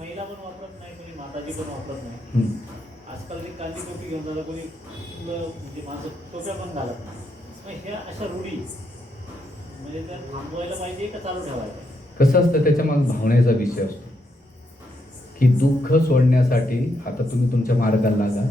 महिला पण वापरत नाही कोणी माताजी पण वापरत नाही. आजकाल ते कांदी टोपी घेऊन जातात कोणी म्हणजे माणसं टोप्या पण घालत नाही. मग ह्या अशा रूढी म्हणजे त्या थांबवायला पाहिजे का चालू ठेवायला? कसं असतं त्याच्यामागे भावनेचा विषय असतो. की दुःख सोडण्यासाठी आता तुम्ही तुमच्या मार्गाला लागा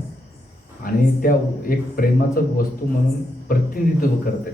आणि त्या एक प्रेमाचं वस्तू म्हणून प्रतिनिधित्व करते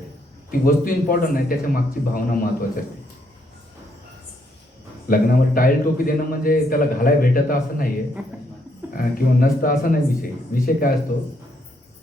ती वस्तू इम्पॉर्टंट नाही त्याच्या मागची भावना महत्वाची असते. लग्नावर टाईल टोपी देणं म्हणजे त्याला घालाय भेटत असं नाहीये. आहे किंवा नसतं असं नाही विषय. विषय काय असतो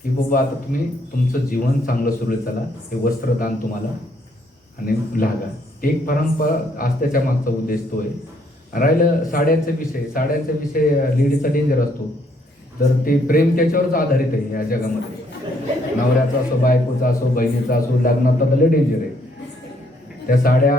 की बाबा आता तुम्ही तुमचं जीवन चांगलं सुरू चला. हे वस्त्रदान तुम्हाला आणि लागा. एक परंपरा आज त्याच्या मागचा उद्देश तो आहे. राहिलं साड्यांचा विषय. साड्यांचा विषय लेडीचा डेंजर असतो. तर ते प्रेम त्याच्यावरच आधारित आहे या जगामध्ये. नवऱ्याचा असो बायकोचा असो बहिणीचा असो लग्नात तर लय डेंजर आहे. त्या साड्या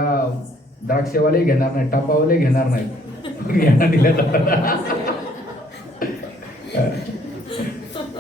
द्राक्षेवाले घेणार नाही टपावाले घेणार नाही. यांना दिल्या जातात.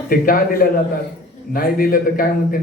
ते का दिल्या जातात? नाही दिलं तर काय म्हणते?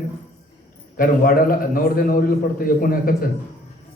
कारण वाडाला नवरदे नवरीला पडतं एकूण एकाच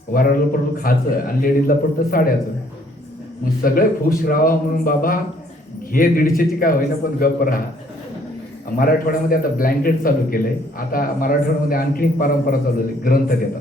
वाराला पडतं खाचं आणि लेडीजला पडतं साड्याचं. मग सगळे खुश राहा म्हणून बाबा घे दीडशेची काय होईना पण गप्प राहा. मराठवाड्यामध्ये आता ब्लँकेट चालू केलंय. आता मराठवाड्यामध्ये आणखी एक परंपरा चालू झाली ग्रंथ देतात.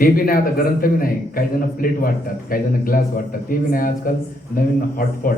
ते बी नाही आता ग्रंथ बी नाही. काही जण प्लेट वाटतात काही जण ग्लास वाटतात. ते बी नाही आजकाल नवीन हॉटपॉट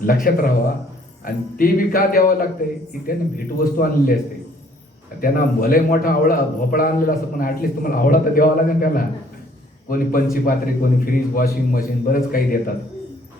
लक्षात राहावा. आणि ते बी का द्यावं लागतंय? की त्याने भेटवस्तू आणलेली असते. त्यांना भले मोठा आवळा भोपळा आणलेला असतो पण ॲटलिस्ट तुम्हाला आवळा तर द्यावा लागेल त्याला. कोणी पंची पात्रे कोणी फ्रीज वॉशिंग मशीन बरंच काही देतात.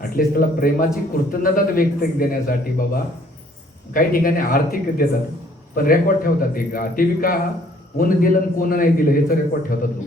ॲटलिस्ट त्याला प्रेमाची कृतज्ञता व्यक्त देण्यासाठी बाबा. काही ठिकाणी आर्थिक देतात पण रेकॉर्ड ठेवतात ते. का ते बी का? कोण दिलं आणि कोण नाही दिलं याचं रेकॉर्ड ठेवतात लोक.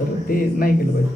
तर ते नाही केलं पाहिजे.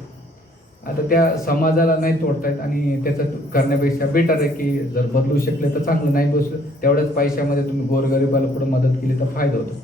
आता त्या समाजाला नाही तोडतायत आणि त्याचं करण्यापेक्षा बेटर आहे की जर बदलू शकले तर चांगलं नाही बसलं तेवढ्याच पैशामध्ये तुम्ही गोरगरिबाला पुढे मदत केली तर फायदा होतो.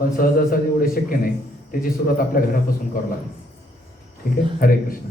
पण सहजासहजी एवढे शक्य नाही. त्याची सुरुवात आपल्या घरापासून करावं लागेल. ठीक आहे? हरे कृष्ण.